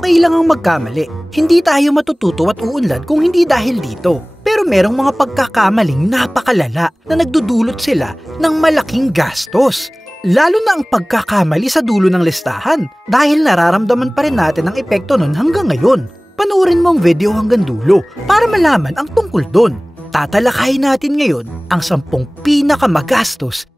Okay lang ang magkamali. Hindi tayo matututo at uunlad kung hindi dahil dito. Pero merong mga pagkakamaling napakalala na nagdudulot sila ng malaking gastos. Lalo na ang pagkakamali sa dulo ng listahan dahil nararamdaman pa rin natin ang epekto nun hanggang ngayon. Panoorin mo ang video hanggang dulo para malaman ang tungkol doon. Tatalakayin natin ngayon ang sampung pinakamagastos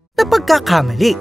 na pagkakamali.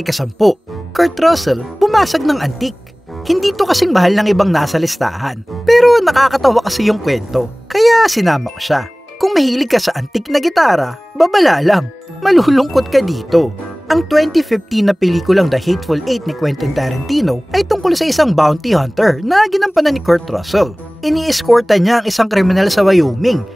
Ikasampu, Kurt Russell bumasag ng antik. Hindi to kasing mahal ng ibang nasa listahan. Pero nakakatawa kasi yung kwento, kaya sinama ko siya. Kung mahilig ka sa antik na gitara, babala lang. Malulungkot ka dito. Ang 2015 na pelikulang The Hateful Eight ni Quentin Tarantino ay tungkol sa isang bounty hunter na ginampanan ni Kurt Russell. Ini-escorta niya ang isang kriminal sa Wyoming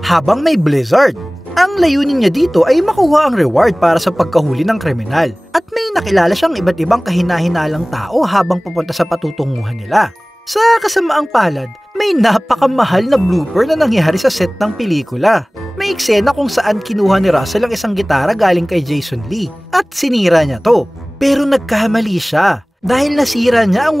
habang may blizzard. Ang layunin niya dito ay makuha ang reward para sa pagkahuli ng kriminal at may nakilala siyang iba't ibang kahinahinalang tao habang pupunta sa patutunguhan nila. Sa kasamaang palad, may napakamahal na blooper na nangyari sa set ng pelikula. May eksena kung saan kinuha ni Russell ang isang gitara galing kay Jason Lee at sinira niya to. Pero nagkamali siya dahil nasira niya ang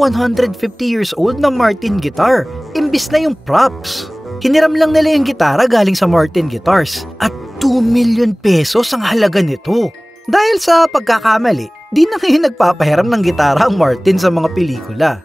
150 years old na Martin guitar imbis na yung props. Hiniram lang nila yung gitara galing sa Martin Guitars at 2 million pesos ang halaga nito. Dahil sa pagkakamali, di na kayo nagpapahiram ng gitara ang Martin sa mga pelikula.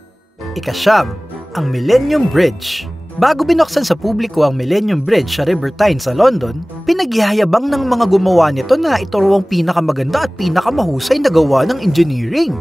Ikasyam, ang Millennium Bridge. Bago binuksan sa publiko ang Millennium Bridge sa River Tyne sa London, pinagyayabang ng mga gumawa nito na ito raw ang pinakamaganda at pinakamahusay na gawa ng engineering.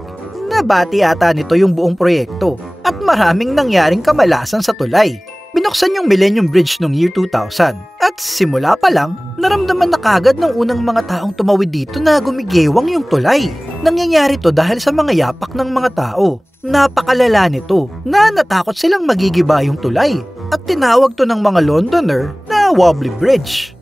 Nabati ata nito yung buong proyekto at maraming nangyaring kamalasan sa tulay. Binuksan yung Millennium Bridge noong year 2000 at simula pa lang, naramdaman na kagad ng unang mga taong tumawid dito na gumigewang yung tulay. Nangyayari to dahil sa mga yapak ng mga tao. Napakalala nito na natakot silang magigiba yung tulay at tinawag to ng mga Londoner na Wobbly Bridge.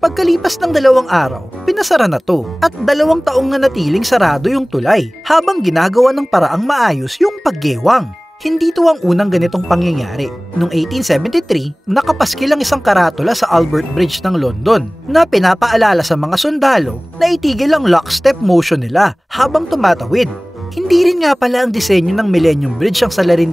Pagkalipas ng dalawang araw, pinasara na to at dalawang taong na natiling sarado yung tulay habang ginagawa ng paraang maayos yung paggewang. Hindi ito ang unang ganitong pangyayari. Noong 1873, nakapaskil ang isang karatula sa Albert Bridge ng London na pinapaalala sa mga sundalo na itigil ang lockstep motion nila habang tumatawid. Hindi rin nga pala ang disenyo ng Millennium Bridge ang salarin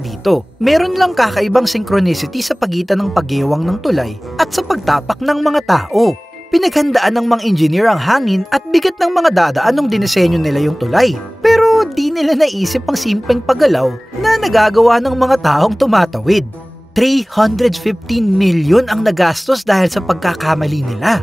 dito. Meron lang kakaibang synchronicity sa pagitan ng paggewang ng tulay at sa pagtapak ng mga tao. Pinaghandaan ng mga engineer ang hangin at bigat ng mga dadaan nung dinisenyo nila yung tulay. Pero di nila naisip ang simpleng paggalaw na nagagawa ng mga taong tumatawid. 315 million ang nagastos dahil sa pagkakamali nila.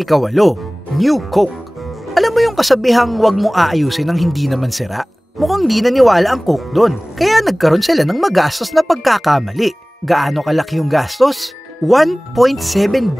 Ikawalo, New Coke. Alam mo yung kasabihang wag mo aayusin ng hindi naman sira? Mukhang di naniwala ang Coke doon, kaya nagkaroon sila ng magastos na pagkakamali. Gaano kalaki yung gastos? 1.7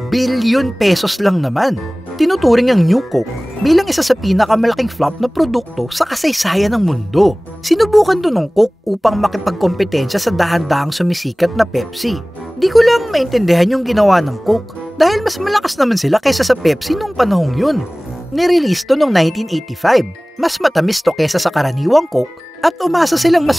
billion pesos lang naman. Tinuturing ang New Coke bilang isa sa pinakamalaking flop na produkto sa kasaysayan ng mundo. Sinubukan to ng Coke upang makipagkompetensya sa dahan-dahang sumisikat na Pepsi. Di ko lang maintindihan yung ginawa ng Coke dahil mas malakas naman sila kaysa sa Pepsi nung panahong yun. Nirelease to noong 1985. Mas matamis to kaysa sa karaniwang Coke at umasa silang mas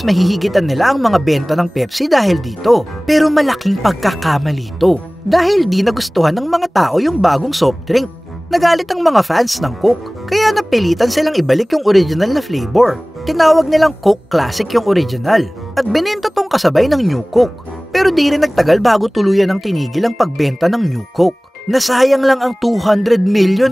mahihigitan nila ang mga benta ng Pepsi dahil dito. Pero malaking pagkakamali ito dahil di nagustuhan ng mga tao yung bagong soft drink. Nagalit ang mga fans ng Coke kaya napilitan silang ibalik yung original na flavor. Tinawag nilang Coke Classic yung original at binenta tong kasabay ng New Coke. Pero di rin nagtagal bago tuluyan ng tinigil ang pagbenta ng New Coke. Nasayang lang ang 200 million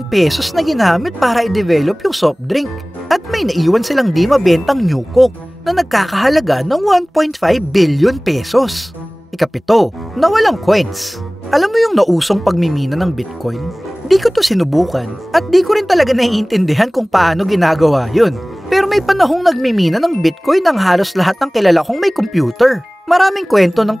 pesos na ginamit para i-develop yung soft drink at may naiwan silang di mabentang New Coke na nagkakahalaga ng 1.5 billion pesos. Ikapito, nawalang coins. Alam mo yung nausong pagmimina ng Bitcoin? Di ko to sinubukan at di ko rin talaga naiintindihan kung paano ginagawa yun. Pero may panahong nagmimina ng Bitcoin ang halos lahat ng kilala kong may computer. Maraming kwento ng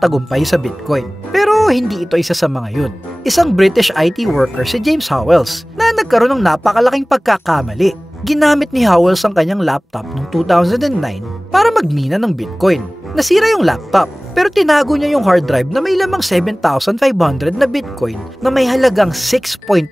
tagumpay sa Bitcoin. Pero hindi ito isa sa mga yun. Isang British IT worker si James Howells na nagkaroon ng napakalaking pagkakamali. Ginamit ni Howells ang kanyang laptop noong 2009 para magmina ng Bitcoin. Nasira yung laptop pero tinago niya yung hard drive na may lamang 7,500 na Bitcoin na may halagang 6.35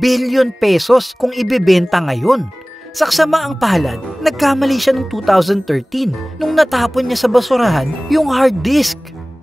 billion pesos kung ibebenta ngayon. Saksama ang palad, nagkamali siya noong 2013 nung natapon niya sa basurahan yung hard disk.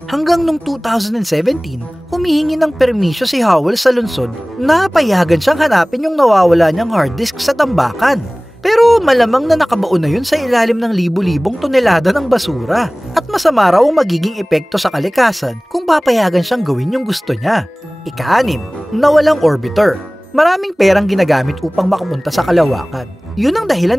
Hanggang noong 2017, humihingi ng permisyo si Howell sa lungsod na payagan siyang hanapin yung nawawala niyang hard disk sa tambakan. Pero malamang na nakabaon na yun sa ilalim ng libu-libong tonelada ng basura. At masama raw ang magiging epekto sa kalikasan kung papayagan siyang gawin yung gusto niya. Ika-anim, nawalang orbiter. Maraming perang ginagamit upang makapunta sa kalawakan. Yun ang dahilan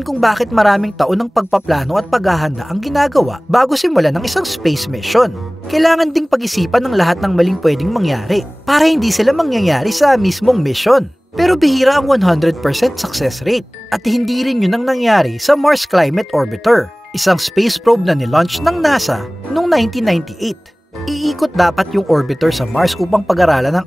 kung bakit maraming taon ng pagpaplano at paghahanda ang ginagawa bago simulan ng isang space mission. Kailangan ding pag-isipan ng lahat ng maling pwedeng mangyari para hindi sila mangyayari sa mismong mission. Pero bihira ang 100% success rate at hindi rin yun ang nangyari sa Mars Climate Orbiter, isang space probe na nilaunch ng NASA noong 1998. Iikot dapat yung orbiter sa Mars upang pag-aralan ang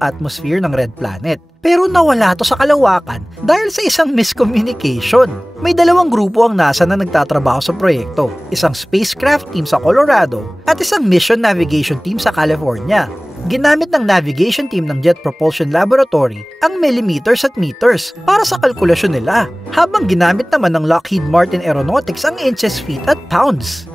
atmosphere ng red planet. Pero nawala to sa kalawakan dahil sa isang miscommunication. May dalawang grupo ang NASA na nagtatrabaho sa proyekto, isang spacecraft team sa Colorado at isang mission navigation team sa California. Ginamit ng navigation team ng Jet Propulsion Laboratory ang millimeters at meters para sa kalkulasyon nila, habang ginamit naman ng Lockheed Martin Aeronautics ang inches, feet at pounds.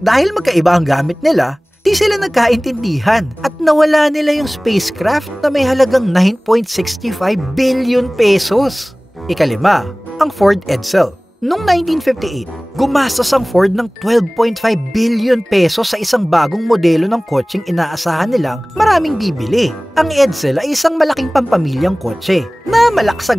Dahil magkaiba ang gamit nila, di sila nagkaintindihan at nawala nila yung spacecraft na may halagang 9.65 billion pesos. Ikalima, ang Ford Edsel. Noong 1958, gumastos ang Ford ng 12.5 billion pesos sa isang bagong modelo ng kotseng inaasahan nilang maraming bibili. Ang Edsel ay isang malaking pampamilyang kotse na malakas sa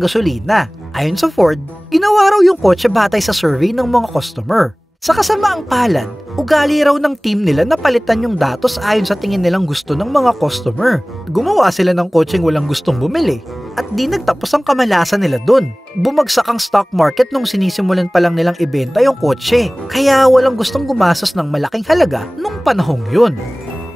gasolina. Ayon sa Ford, ginawa raw yung kotse batay sa survey ng mga customer. Sa kasamaang palad, ugali raw ng team nila na palitan yung datos ayon sa tingin nilang gusto ng mga customer. Gumawa sila ng kotseng walang gustong bumili at di nagtapos ang kamalasan nila dun. Bumagsak ang stock market nung sinisimulan pa lang nilang ibenta yung kotse, kaya walang gustong gumastos ng malaking halaga nung panahong yun.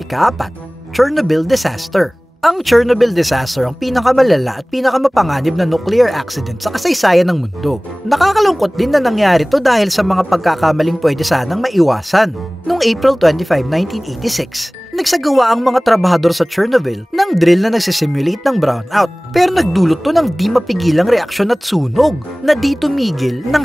Ikaapat, Chernobyl Disaster ang Chernobyl disaster ang pinakamalala at pinakamapanganib na nuclear accident sa kasaysayan ng mundo. Nakakalungkot din na nangyari to dahil sa mga pagkakamaling pwede sanang maiwasan. Noong April 25, 1986, nagsagawa ang mga trabahador sa Chernobyl ng drill na nagsisimulate ng brownout. Pero nagdulot to ng di mapigilang reaksyon at sunog na di tumigil ng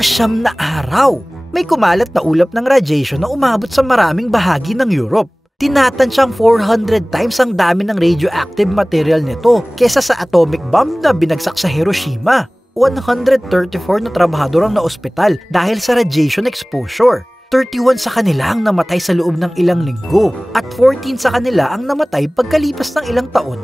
siyam na araw. May kumalat na ulap ng radiation na umabot sa maraming bahagi ng Europe tinatansiyang 400 times ang dami ng radioactive material nito kesa sa atomic bomb na binagsak sa Hiroshima. 134 na trabahador ang naospital dahil sa radiation exposure. 31 sa kanila ang namatay sa loob ng ilang linggo at 14 sa kanila ang namatay pagkalipas ng ilang taon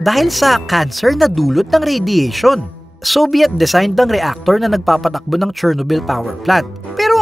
dahil sa cancer na dulot ng radiation. Soviet-designed ang reactor na nagpapatakbo ng Chernobyl power plant.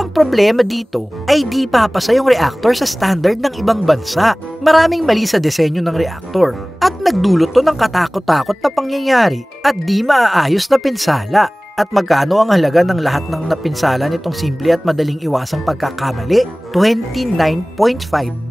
Ang problema dito ay di papasa yung reactor sa standard ng ibang bansa. Maraming mali sa disenyo ng reactor at nagdulot to ng katakot-takot na pangyayari at di maaayos na pinsala. At magkano ang halaga ng lahat ng napinsala nitong simple at madaling iwasang pagkakamali? 29.5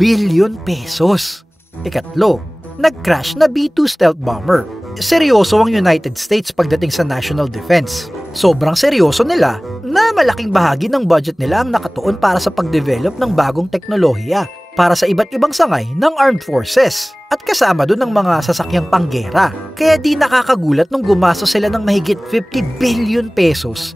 billion pesos. Ikatlo, nag-crash na B-2 stealth bomber seryoso ang United States pagdating sa national defense. Sobrang seryoso nila na malaking bahagi ng budget nila ang nakatuon para sa pagdevelop ng bagong teknolohiya para sa iba't ibang sangay ng armed forces at kasama doon ng mga sasakyang panggera. Kaya di nakakagulat nung gumastos sila ng mahigit 50 billion pesos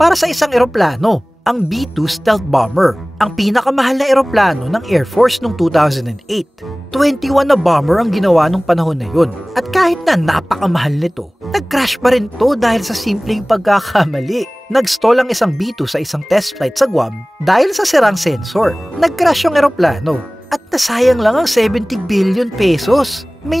para sa isang eroplano, ang B-2 stealth bomber, ang pinakamahal na eroplano ng Air Force noong 2008. 21 na bomber ang ginawa nung panahon na yun. At kahit na napakamahal nito, nag-crash pa rin to dahil sa simpleng pagkakamali. Nag-stall ang isang B-2 sa isang test flight sa Guam dahil sa sirang sensor. Nag-crash yung eroplano at nasayang lang ang 70 billion pesos. May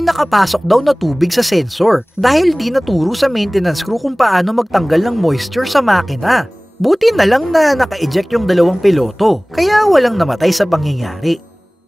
nakapasok daw na tubig sa sensor dahil di naturo sa maintenance crew kung paano magtanggal ng moisture sa makina. Buti na lang na naka-eject yung dalawang piloto kaya walang namatay sa pangyayari.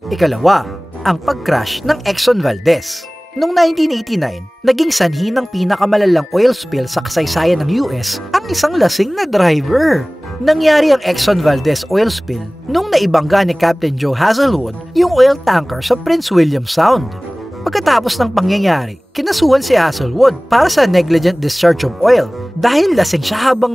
Ikalawa, ang pag-crash ng Exxon Valdez. Noong 1989, naging sanhi ng pinakamalalang oil spill sa kasaysayan ng US ang isang lasing na driver. Nangyari ang Exxon Valdez oil spill nung naibangga ni Captain Joe Hazelwood yung oil tanker sa Prince William Sound. Pagkatapos ng pangyayari, kinasuhan si Hazelwood para sa negligent discharge of oil dahil lasing siya habang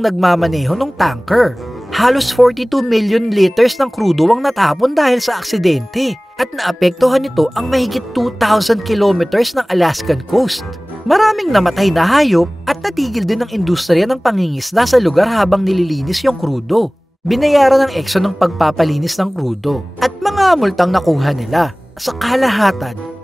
nagmamaneho ng tanker. Halos 42 million liters ng krudo ang natapon dahil sa aksidente at naapektuhan nito ang mahigit 2,000 kilometers ng Alaskan coast. Maraming namatay na hayop at natigil din ang industriya ng pangingisda sa lugar habang nililinis yung krudo. Binayaran ng Exxon ng pagpapalinis ng krudo at mga multang nakuha nila. Sa kalahatan,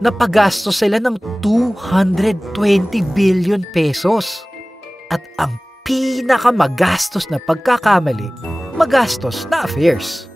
napagastos sila ng 220 billion pesos. At ang pinakamagastos na pagkakamali magastos na affairs.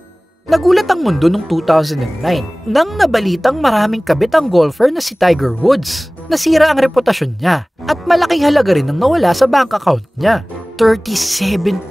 Nagulat ang mundo noong 2009 nang nabalitang maraming kabit ang golfer na si Tiger Woods. Nasira ang reputasyon niya at malaking halaga rin ang nawala sa bank account niya. 37.5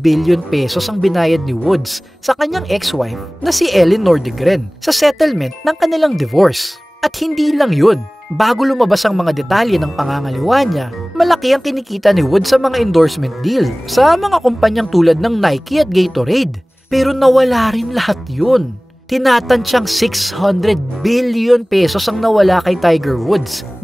billion pesos ang binayad ni Woods sa kanyang ex-wife na si Ellen Nordegren sa settlement ng kanilang divorce. At hindi lang yun, bago lumabas ang mga detalye ng pangangaliwa niya, malaki ang kinikita ni Woods sa mga endorsement deal sa mga kumpanyang tulad ng Nike at Gatorade. Pero nawala rin lahat yun. Tinatansyang 600 billion pesos ang nawala kay Tiger Woods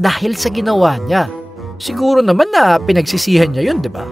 dahil sa ginawa niya. Siguro naman na pinagsisihan niya yun, di ba?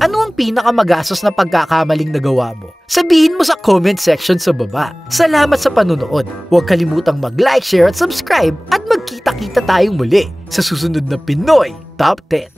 Ano ang pinakamagastos na pagkakamaling nagawa mo? Sabihin mo sa comment section sa baba. Salamat sa panunood. Huwag kalimutang mag-like, share at subscribe at magkita-kita tayong muli sa susunod na Pinoy Top 10.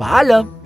Paalam!